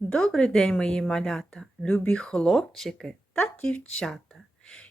Добрий день, мої малята, любі хлопчики та дівчата.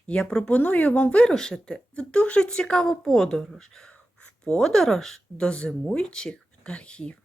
Я пропоную вам вирушити в дуже цікаву подорож, в подорож до зимуючих птахів.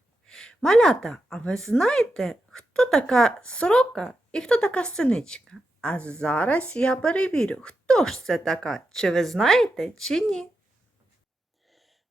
Малята, а ви знаєте, хто така сорока і хто така синичка? А зараз я перевірю, хто ж це така, чи ви знаєте, чи ні.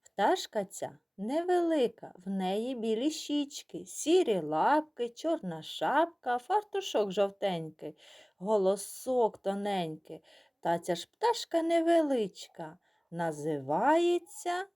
Пташка ця невелика, в неї білі щічки, сірі лапки, чорна шапка, фартушок жовтенький, голосок тоненький. Та ця ж пташка невеличка, називається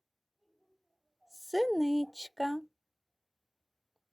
синичка.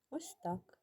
Ось так.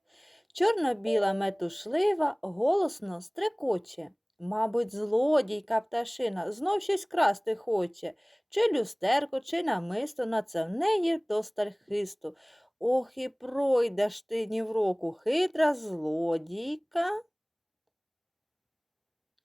Чорно-біла метушлива голосно стрекоче. Мабуть, злодійка пташина знов щось красти хоче чи люстерко, чи намисто, на це в неї досталь хисту. Ох і пройдеш ти ні в року, хитра злодійка.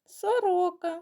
Сорока.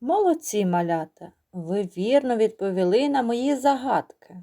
Молодці, малята, ви вірно відповіли на мої загадки.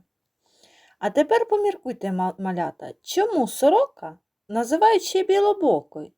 А тепер поміркуйте, малята, чому сорока називають ще білобокою?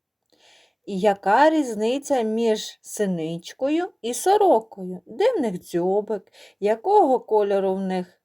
І яка різниця між синичкою і сорокою? Де в них дзьобик, якого кольору в них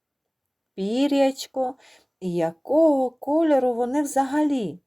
пір'ячко, і якого кольору вони взагалі?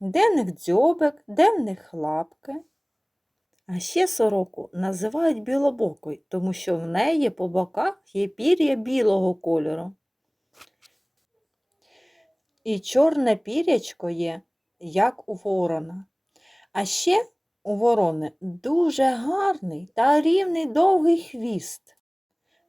Де в них дзьобик, де в них лапки? А ще сороку називають білобокою, тому що в неї по боках є пір'я білого кольору. І чорне пір'ячко є, як у ворона. А ще у ворони дуже гарний та рівний довгий хвіст.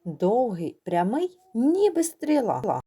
Довгий, прямий, ніби стріла.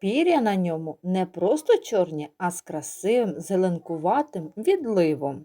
Пір'я на ньому не просто чорні, а з красивим зеленкуватим відливом.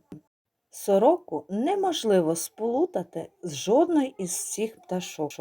Сороку неможливо сплутати з жодної із цих пташок.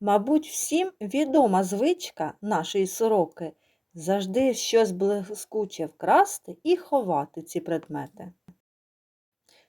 Мабуть, всім відома звичка нашої сороки завжди щось блискуче вкрасти і ховати ці предмети.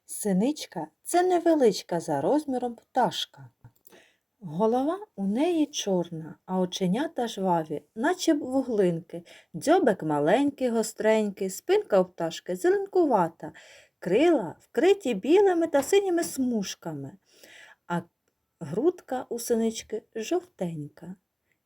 Синичка це невеличка за розміром пташка. Голова у неї чорна, а оченята жваві, наче вуглинки, дзьобик маленький, гостренький, спинка у пташки зеленкувата, крила вкриті білими та синіми смужками, а грудка у синички жовтенька,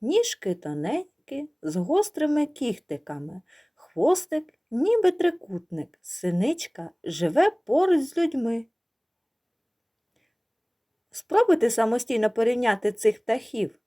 ніжки тоненькі, з гострими кіхтиками, хвостик ніби трикутник, синичка живе поруч з людьми. Спробуйте самостійно порівняти цих птахів.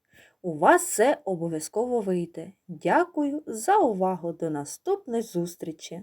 У вас це обов'язково вийде. Дякую за увагу. До наступної зустрічі!